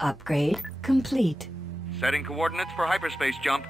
Upgrade complete. Setting coordinates for hyperspace jump.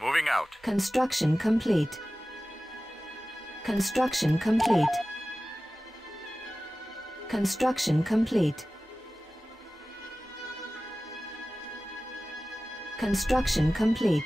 Moving out. Construction complete. Construction complete. Construction complete. Construction complete.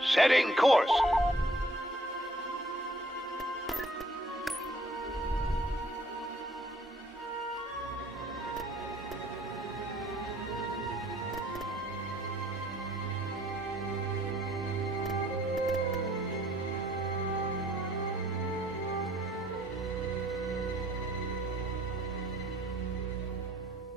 Setting course.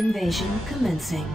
Invasion commencing.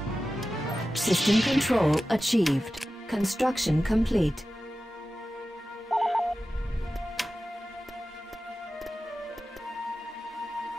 System control achieved. Construction complete.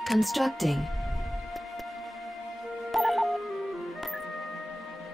Constructing.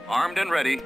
Armed and ready.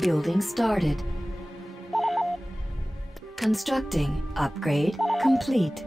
Building started. Constructing. Upgrade complete.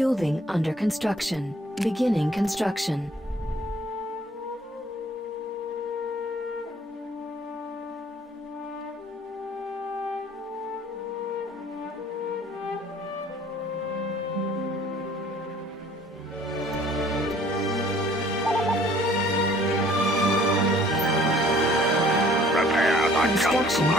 Building under construction. Beginning construction.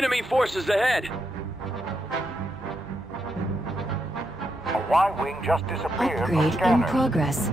Enemy forces ahead! A Y-wing just disappeared Upgrade in progress.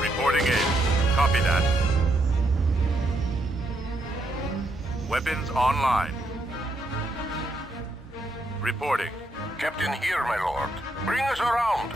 Reporting in. Copy that. Weapons online. Reporting. Captain here, my lord. Bring us around.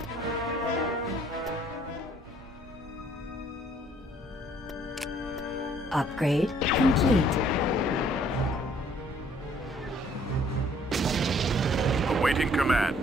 Upgrade complete. Awaiting command.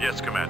Yes, Commander.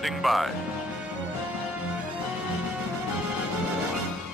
Standing by.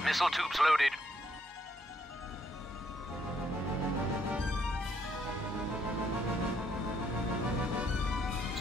Missile tubes loaded.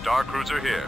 Star Cruiser here.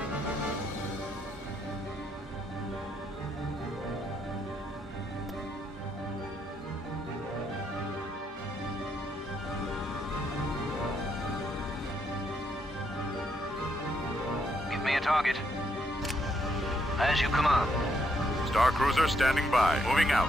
By. Moving out.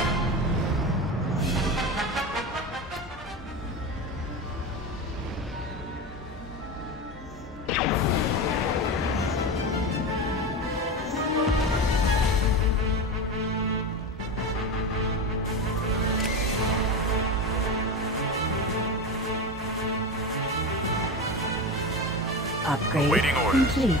Upgrade Awaiting orders. complete.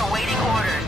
Awaiting orders.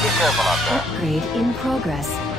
Be careful out there. Upgrade in progress.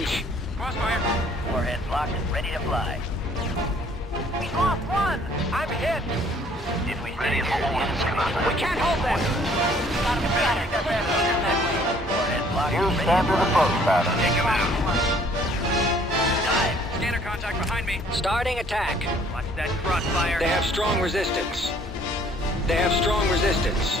They have strong resistance.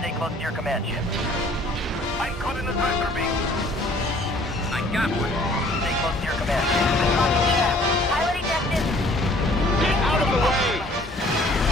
Stay close to your command ship. I'm caught in the pressure beam. I got one. Stay close to your command ship. Pilot ejected. Get out of the way.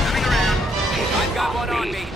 Coming around. I've got one on me.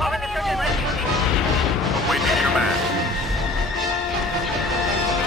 Calling the search and rescue team. Awaiting command.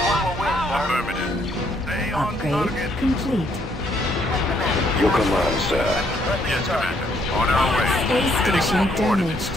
One will win, sir. Affirmative. Stay on Upgrade target. complete. Your command, sir. Yes, Commander. On our way. Space station damaged.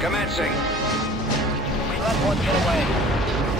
Commencing. We let one get away.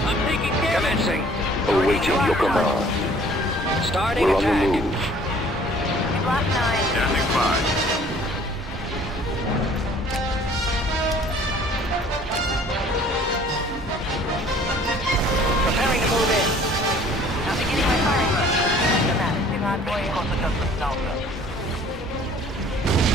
I'm taking damage. Commencing. Awaiting your command. Starting We're on the attack. move. We've lost nine. Standing by.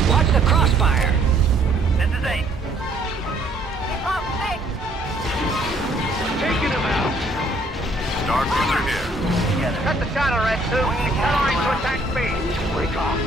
Watch the crossfire. This is eight. Oh, hey. Taking him out. Star Cruiser here. Together. Cut the shot, Red 2. Accelerate to attack speed. Break off.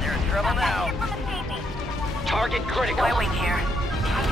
They're in trouble now. Here from. Target critical. Why wait here? I'm.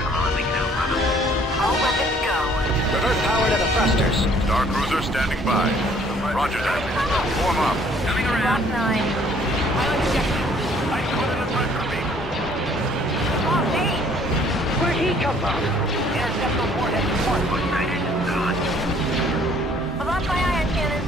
Come on, we can outrun him. All weapons go. Reverse power to the thrusters. Star Cruiser standing by. Roger that. Warm up. Coming around. Rock 9. I put Where'd he come from? Warhead my ion cannon.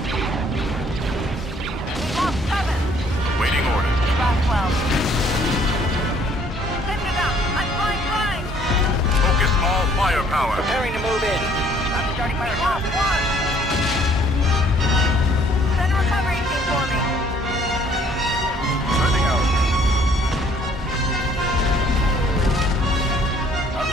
We lost 7. Waiting orders. Rock 12. Send it up. I'm flying blind. Focus all firepower. Preparing to move in. I'm starting my... Rock 1.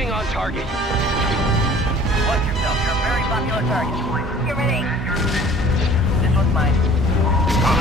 Focusing on target. Watch yourself. You're a very popular target. Get ready. This one's mine. I'll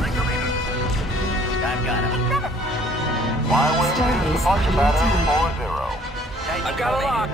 take the lead. I've got him. My way. is Pachibata 4-0. I've got a lock.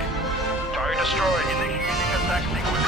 Target destroyed. Initiating attack sequence.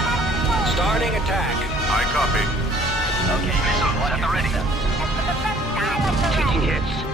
Starting attack. I copy. Okay, missiles at the ready. Taking hits.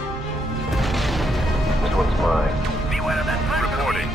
This one's mine. Beware of that threat. Reporting.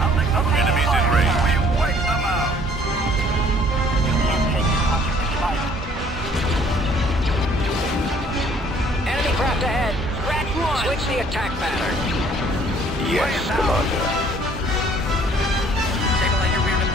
I'll take the Enemies in range. We wipe them out. Enemy craft ahead. Scratch one. Switch the attack pattern. Yes, Commander.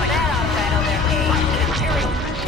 That outside over there, Kate.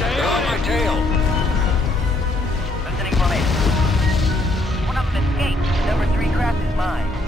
They're on my tail. Listening formation. One of them escaped. Number three craft is mine.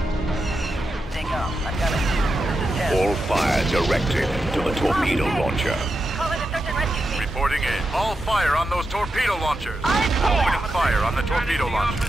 All fire directed to the torpedo launcher. Call in the search and rescue team. Reporting in. All fire on those torpedo launchers. Point of fire on the torpedo launcher.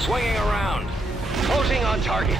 Swinging around. Closing on target.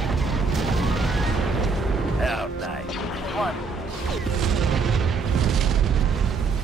Oh, nice. One.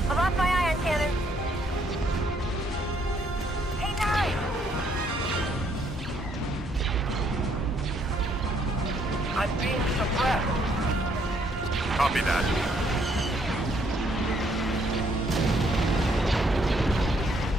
I lost my ion cannon. Copy that.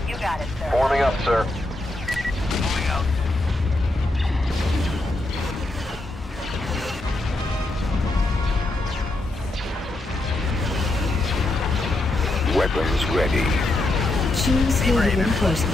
You got it, sir. Forming up, sir. Moving out. Weapons ready. Choose your reinforcements.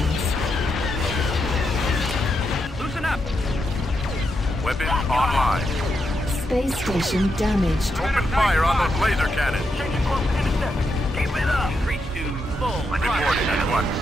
Station damaged. Open fire on those laser cannons. Changing close to intercept. Keep it up. Increase to full. Reporting at once.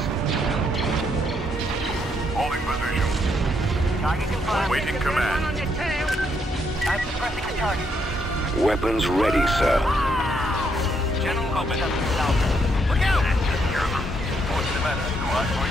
Holding position. Target confirmed. Waiting command. I'm suppressing the target. Weapons ready, sir. General open. Look out! What's the matter, squad? Are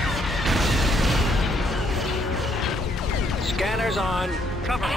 you? Scanners on. Cover.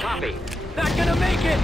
Copy. Not gonna make it.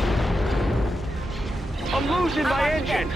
I'm losing my engine.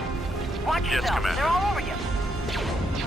Watch Yes, yourself. Commander. They're all over you.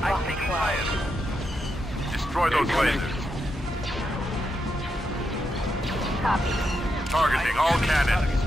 I'm taking fire. Destroy those lasers. Copy. Targeting all cannons.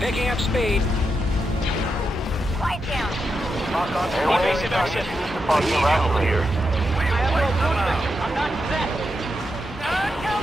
Picking up speed. Quiet down. Evasive action. here.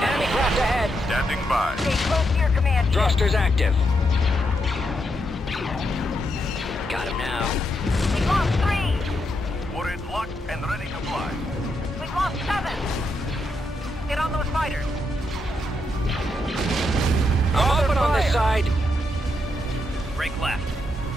Enemy craft ahead. Standing by. Stay close to your command. ship. Thrusters active. Got him now. We've lost three. Warheads locked and ready to fly. We've lost seven. Get on those fighters. I'm open on this side. Break left.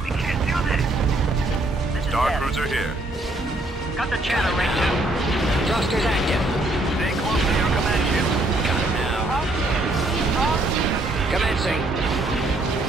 We can't do this. This is Star Ted. Cruiser here. Got the channel right two. Thrusters active. Commencing.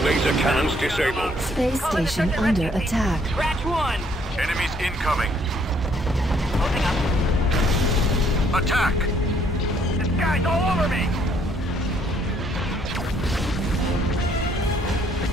Laser cannons disabled. Space station under attack. Scratch one. Enemies incoming. Closing up. Attack! This guy's all over me.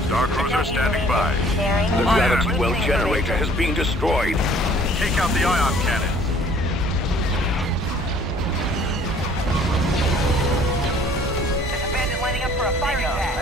Star Cruiser standing by. The gravity well generator has been destroyed. Take out the ion cannons.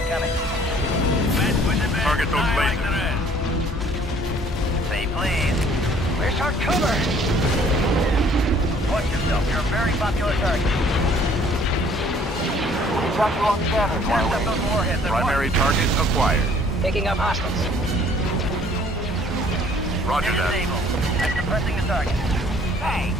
Firing pad. I'm coming. Target those lasers. Say please. Where's our cover? Watch yourself. You're a very popular target. We got you on scanner. Cast those warheads at once. Primary target acquired. Picking up hostiles. Roger that. stable. I'm suppressing the target. Hey!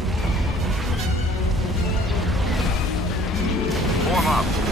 Form up.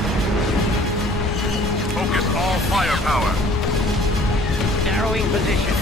Focus all firepower. Narrowing position.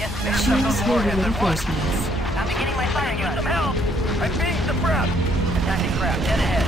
Yes, ma'am. Choose your reinforcements. I'm beginning my firing gun. Some help! I'm being suppressed! Attacking craft, dead ahead.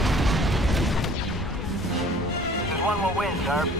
There's one more win, Sharp.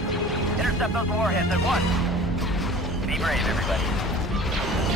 Intercept those warheads at once. Be brave, everybody.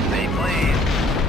Say please.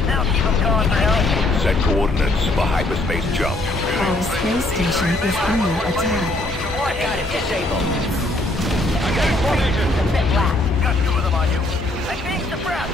Now keep them going for help. Set coordinates for hyperspace jump. Our space station is under attack. I've got it disabled. I got formation. A bit black. Got two of them on you. I think suppressed.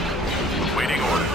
Waiting order.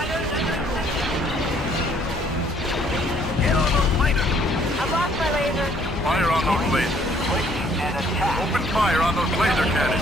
Get on those lasers. I lost my laser. Fire on those lasers. Open fire on those laser cannons.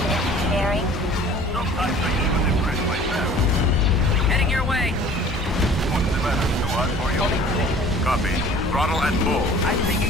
Heading your way. What's the matter? For you? Copy. Throttle and full. I think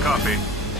copy.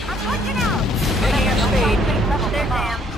I'm out. Picking up speed. There, Sam.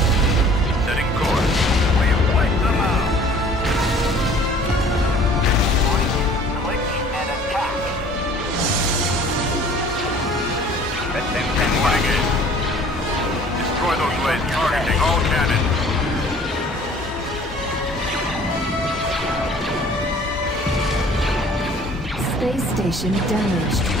Station damaged.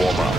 warm-up.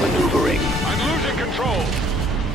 Maneuvering. I'm losing control.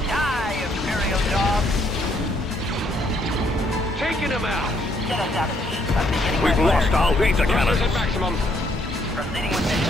Die, Imperial dog. Taking him out. Get us out of here. We've lost our laser cannons. at maximum.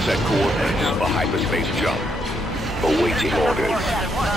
Set coordinates for hyperspace jump. Awaiting orders.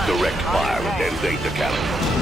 Direct fire and then laser cannon.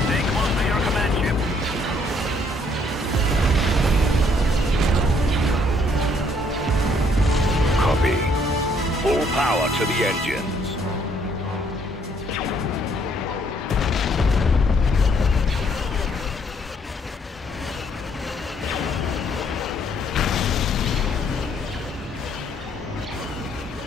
full power to the engine.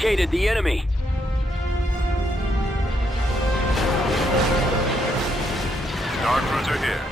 located the enemy. Star Cruiser here.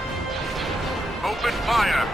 Open fire!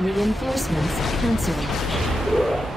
Reinforcements cancelled.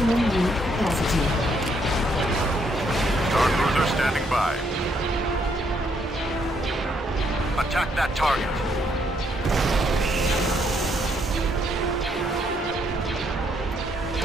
maximum unit capacity. Star Cruiser standing by. Attack that target.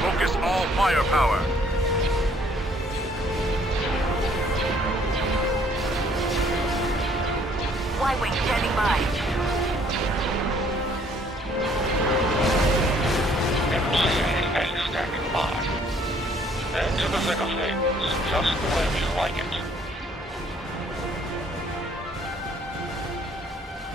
Focus all firepower.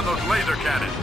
on those laser cannons.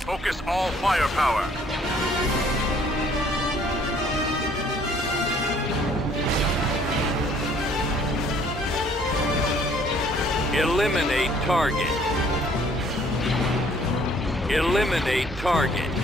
Focus all firepower. Eliminate target. Eliminate target.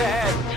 ahead.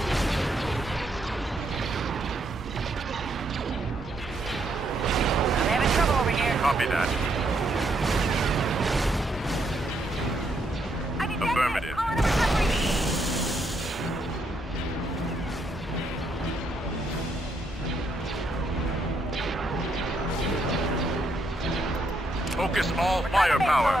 power.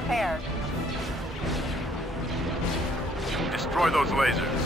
Destroy those lasers.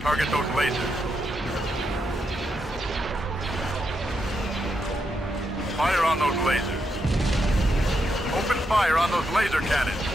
Target those lasers. Fire on those lasers. Open fire on those laser cannons.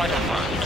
I don't.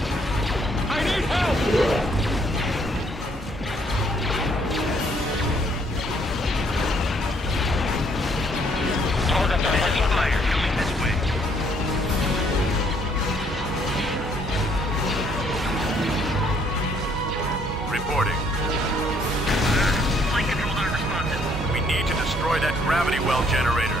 destroy that gravity well generator.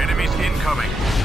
Enemies incoming.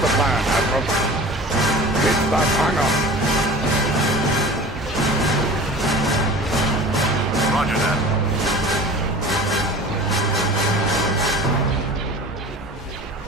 What's the plan, Admiral? Hit that hangar. Roger that.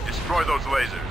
Destroy those lasers.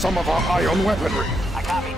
Some of our ion weaponry. I copy.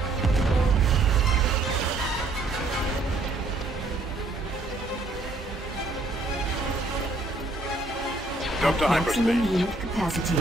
Jump to Maximum hyperspace. unit capacity.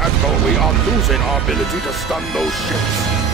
Admiral, we are losing our ability to stun those ships.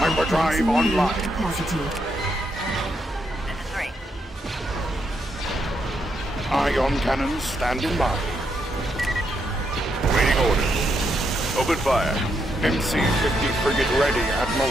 Hyperdrive online. capacity. Ion cannons standing by. Waiting orders. Open fire. MC-50 frigate ready, Admiral.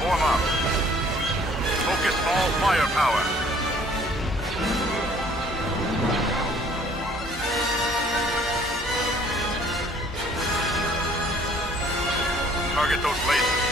Form up. Focus all firepower. Target those lasers.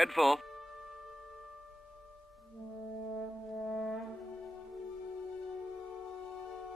Head full.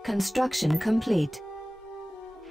Construction complete.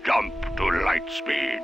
Jump to light speed.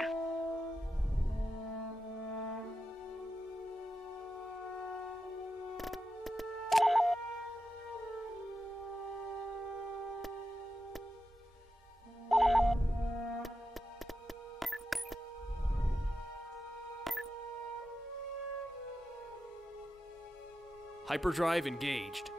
Hyperdrive engaged.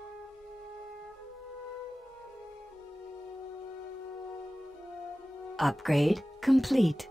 Upgrade complete.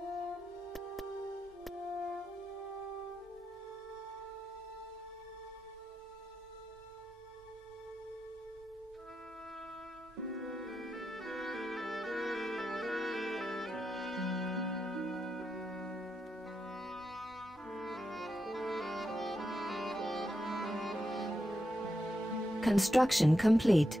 Construction complete.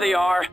they are.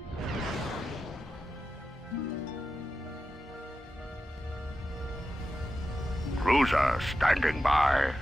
Cruiser standing by.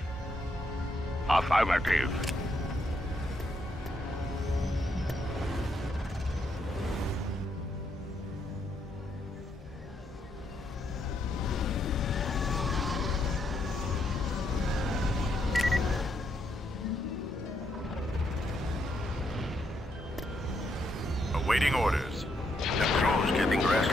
Affirmative.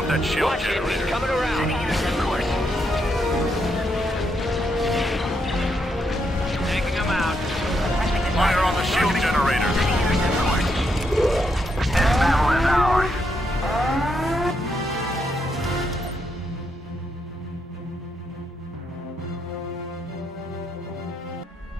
out that shield Watch generator. It, coming around. Fire on the shield generator. This battle is ours.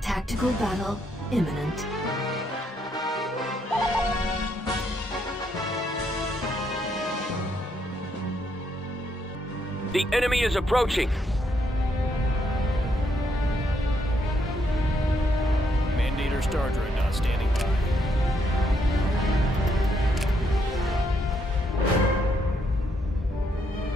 Tactical battle imminent. The enemy is approaching.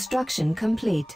Construction complete.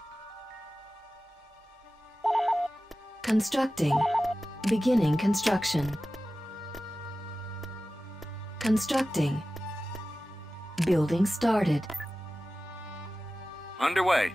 Constructing. Beginning construction. Constructing. Building started. Underway.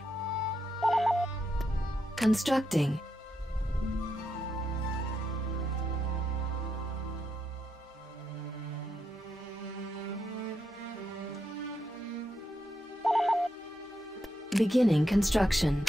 Constructing. Beginning construction.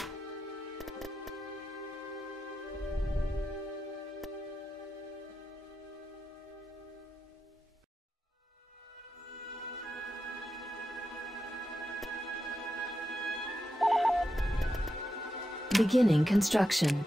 Beginning construction.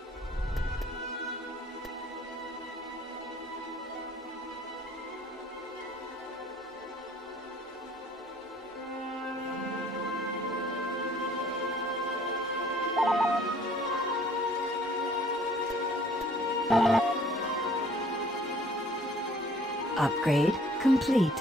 Upgrade complete.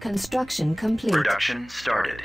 Construction complete. Production started.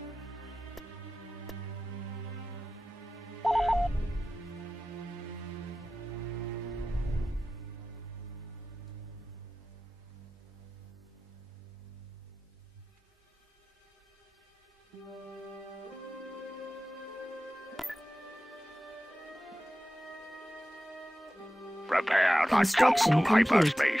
Construction jump to complete. hyperspace.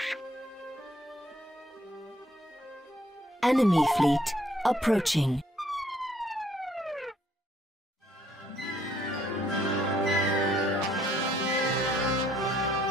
Enemy fleet approaching.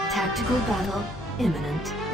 Tactical battle imminent.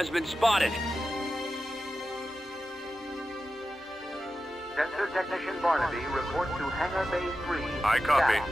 Has been spotted. Sensor Technician Barnaby, report to Hangar Bay 3. I copy. Down.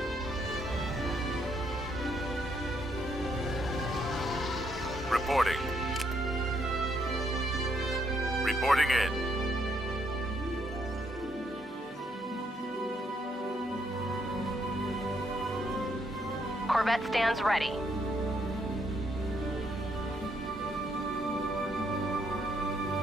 Reporting. Reporting in. Corvette stands ready.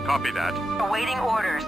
Copy that. Awaiting orders.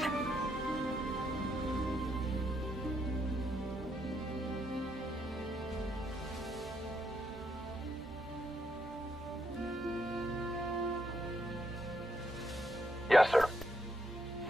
Yes, sir.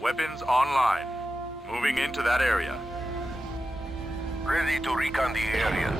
Weapons online. Moving into that area. Ready to recon the area.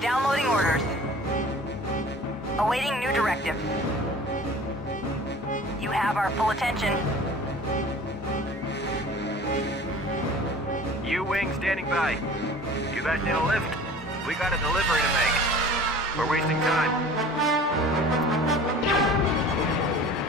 Downloading orders. Awaiting new directive. Have our full attention. U-Wing standing by. You guys need a lift? We got a delivery to make. We're wasting time.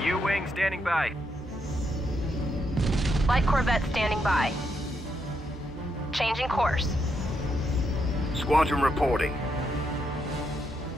U-Wing standing by. Light Corvette standing by. Changing course. Squadron reporting.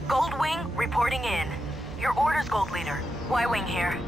Goldwing reporting in. Your orders, Gold Leader. Y-Wing here.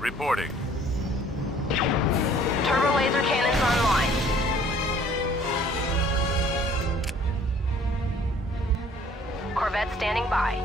Reporting. Turbo laser cannons online. Corvette standing by.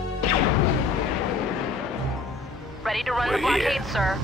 Ready to run the here. blockade, sir.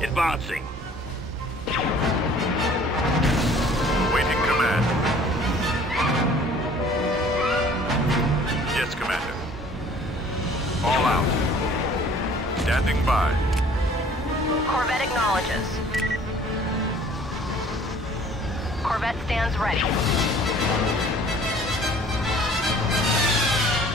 Advancing. Standing by. Corvette acknowledges. Corvette stands ready.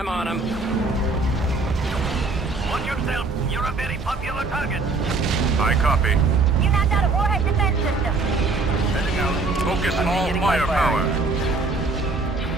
I'm on him. Watch yourself. You're a very popular target. I copy. You knocked out a warhead defense system. Heading out. Focus I'm all beginning my firepower.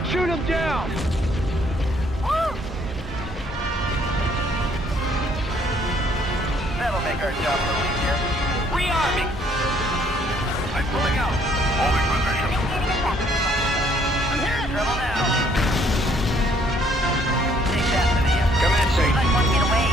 Shoot him down! Woo! That'll make our job a little easier. Rearming! I'm pulling out. Holding position. I'm here in trouble now. The Emperor. Commencing. Like one away.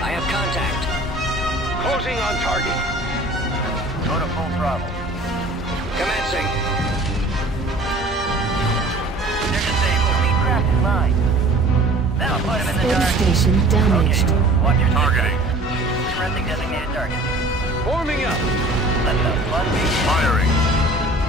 I have contact. Closing on target. Go to full throttle. Commencing. They're disabled. Lead craft is mine. Now put him in the dark. station damaged. Okay, watch your Targeting. Pressing designated target. Forming up. Let the fun begin. Firing.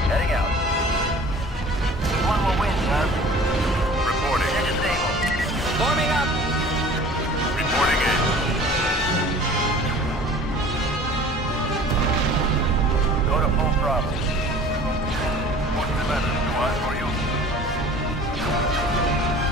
Heading out. One more win, sir. Reporting. They're. Forming up. Reporting in. Go to full throttle. What's the matter? Too hot for you?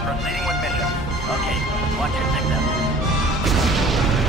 Proceeding with mission. Okay, watch your six up.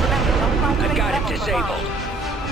Remember, don't try to I've got him disabled.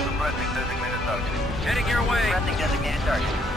Suppressing designated target. Heading your way. Suppressing designated target.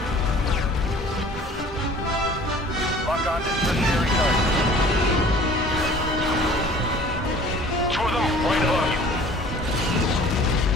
Lock on to tertiary target. Two of them right above you.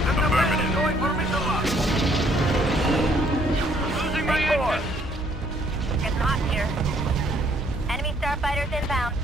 The Affirmative. going for missile lock. Losing my engine. It's hot here. Enemy starfighters inbound.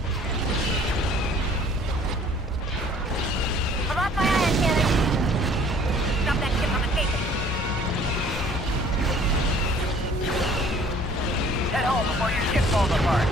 Apart.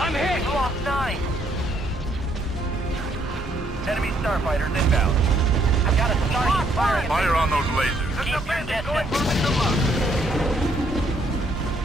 I'm hit! Lost nine. Enemy starfighters inbound. I've got a starship firing. at me. Fire on those lasers. Keep your distance.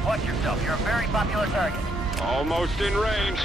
Watch yourself. You're a very popular target. Almost in range.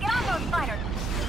Get on those fighters.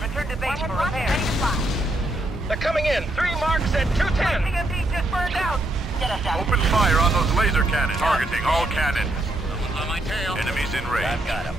Return to base Warhead for launched, repairs. ready to fly. They're coming in. Three marks at 210. TMD just burned out. Get us out. Open fire on those laser cannons. Targeting all cannons. Someone's on my tail. Enemies in range. I've got him.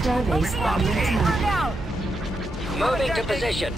Starbase under attack. Burned. Moving to position.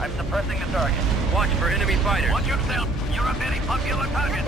I'm suppressing the target. Watch for enemy fighters. Watch yourself. You're a very popular target.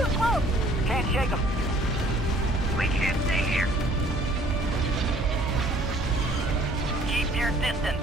Can't shake them. We can't stay here. Keep your distance.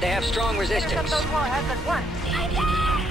They have strong Intercept resistance. those warheads at once.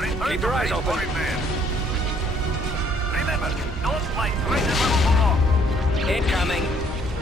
Keep your eyes open. Remember, don't fight right at level below. Incoming.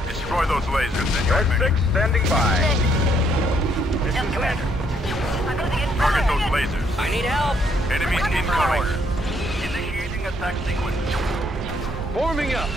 Destroy those lasers. Then you're six standing by. Six. Yes, Commander. I'm losing it. Target those lasers. I need help. Enemies incoming. Initiating attack sequence. Forming up.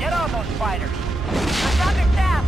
Get on those fighters. I'm Dr. Staff.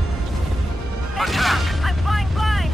Attack. I'm flying blind.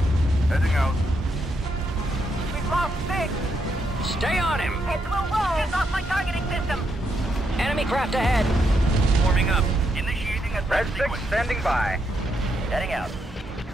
Heading out off. Stay on him. It's will roll. Get off my targeting system. Enemy craft ahead. Warming up. Initiating a Red sequence. 6 standing by. Heading out.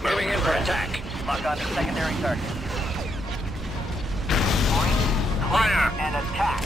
Moving in for attack. Lock on to secondary target. Point, fire, and attack.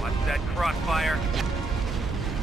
Watch that crossfire.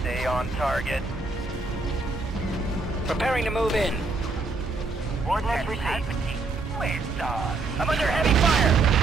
Stay on target. Preparing to move in. Ordnance received. Lift off. I'm under heavy fire.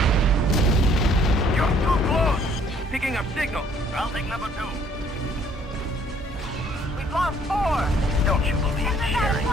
You're too close. Picking up signal. I'll take number two. We've lost four. Don't you believe the sharing?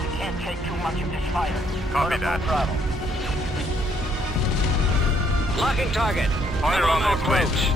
We can't take too much of this fire. Copy Go to full that. throttle. Locking target. Fire on those approach.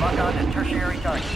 Lock on to tertiary target.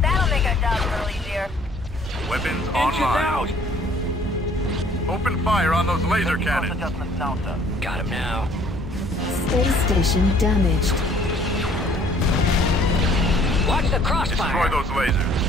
That'll make our job a little easier. Weapons Engines online. out. Open fire on those laser cannons. adjustments now. Got him now. Space station damaged. Watch the crossfire. Destroy those lasers.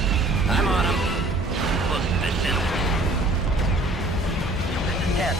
I'm on him. Look, this is... This is 10.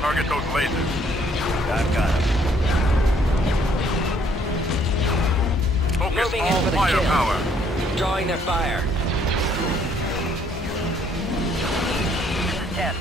Target those lasers. I've got him. Focus Moving all for kill. firepower. Drawing their fire. This is 10.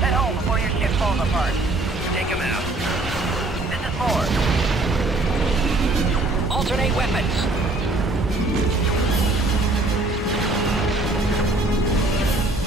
Head home before your ship falls apart. Take him out. This is 4. Alternate weapons.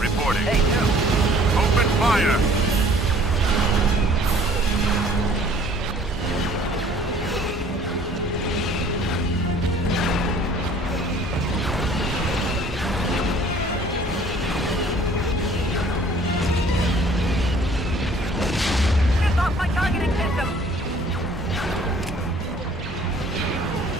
Reporting. Hey, 2. Open fire.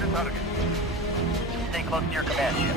The target. Stay close to your command ship.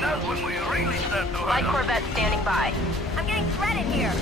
That's when we really start to Light Corvette standing by. I'm getting threaded here.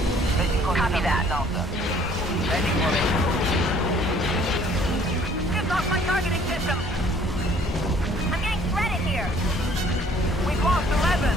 Copy that. adjustments now, sir. Heading formation. Shift off my targeting system. I'm getting threaded here. We've lost 11.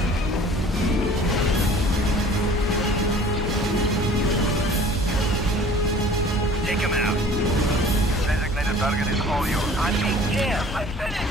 Take him out. Designated target is all yours. I'm being jammed. I'm finished.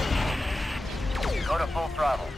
Go to full throttle.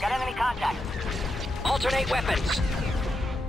Got enemy contact. Alternate weapons.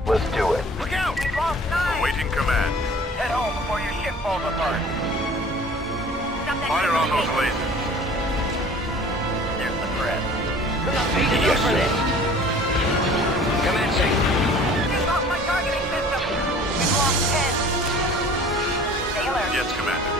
Let's do it. Look out. We've lost nine. Awaiting command. Head home before your ship falls apart. Stop Fire on those lasers. There's the threat. We're not paid enough for this. Commencing. Shift off my targeting system. Stay alert. Yes, Commander.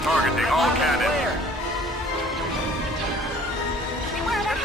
Targeting all cannons. clear. Beware that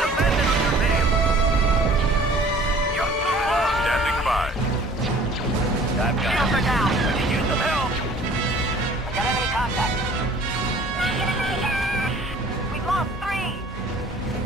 Standing by. I've got Shields are down. I can use some help. I got enemy contact. We've lost three.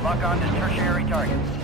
Lock on to tertiary target.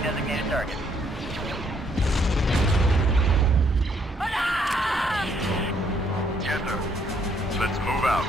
Pressing designated target. Yes, sir. Let's move out.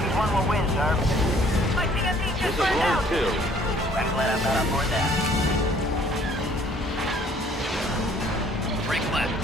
This one will win, sir. My CMD just burned out. I'm glad I'm not on board that. Break left.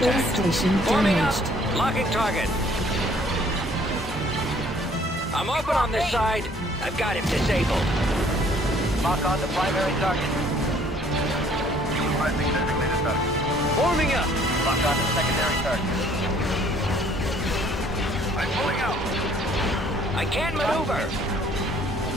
Have station Forming up. damaged. Locking target. I'm open on this side. I've got him disabled. Lock on to primary target. Pressing designated target. Forming up. Lock on to secondary target. I'm pulling out. I can't maneuver.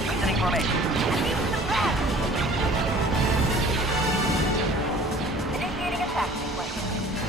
Exiting formation.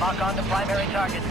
Lock on to primary target.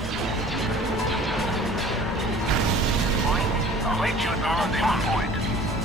Await you at the rendezvous point.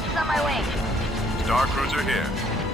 It's on my way. Star Cruiser here.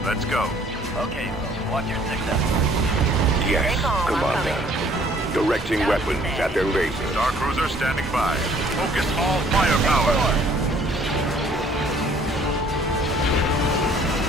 Let's go. Okay, folks, watch your success. Yes. Take on, Come I'm on coming. now. Directing weapons at their lasers. Star Cruiser standing by. Focus all firepower.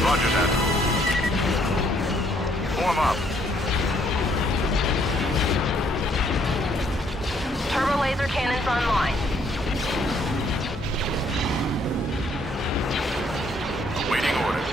Roger that. Form up. Laser cannons online. Awaiting orders.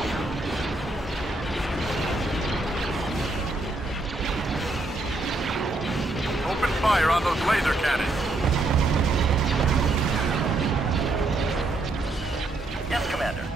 Open fire on those laser cannons. Yes, Commander.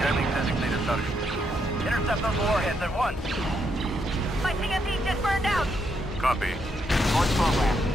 Enemy designated target. Intercept those warheads at once. My CMP just burned out. Copy. On program.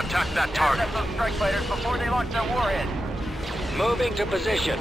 Attack that target. Intercept those strike fighters before they launch their warhead. Moving to position.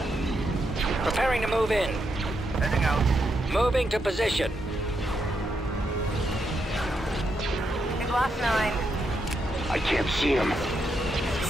Preparing to move in. Heading out. Moving to position. We've lost nine. I can't see him.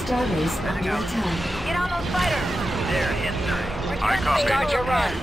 Starbase under attack. Get on those fighters. There, history. I copy. Start your run.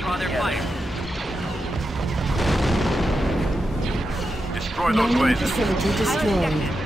Draw their fire. Destroy those Mining lasers. facility destroyed.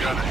Got it.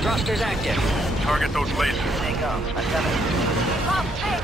Thrusters active. Target those lasers. Take off. I'm coming. Oh, hey.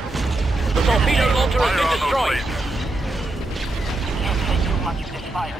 The torpedo launcher Fire has been on destroyed. lasers. Can't take too much of this fire.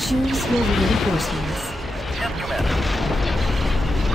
Choose your reinforcements. Yes, Commander.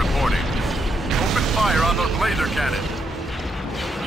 Reporting. Open fire on those laser cannons.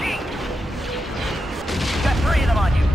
Chief! Got three of them on you.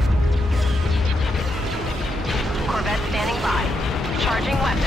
Corvette standing by. Charging weapons.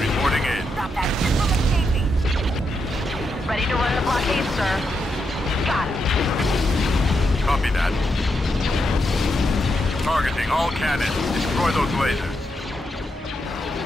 Reporting in. Stop that shit from escaping. Ready to run the blockade, sir. Got it. Copy that. Targeting all cannons. Destroy those lasers.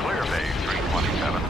Clear base 327.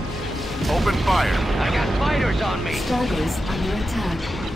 Open fire. I got fighters on me. Starbase under attack.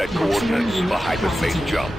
Set coordinates unit for hyperspace jump.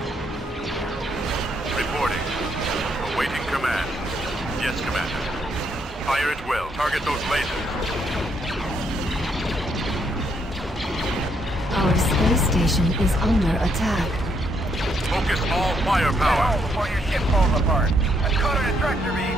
Reporting. Awaiting command. Yes, Commander. Fire at will. Target those lasers. Our space station is under attack. Focus all Get firepower. home before your ship falls apart. I'm caught on a tractor beam.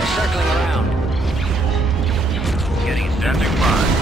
They're circling around. Getting Standing by.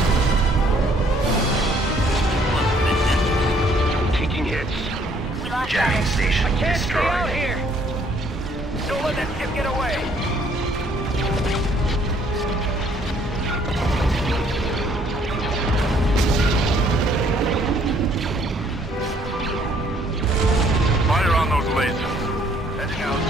We lost station I can't stay out here. Don't let that ship get away. Fire on those lasers. Heading out.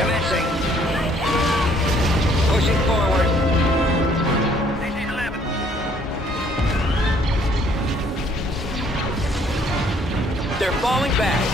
Commencing. Pushing forward. They're falling back.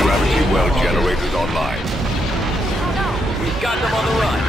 Gravity well generators online. We've got them on the run.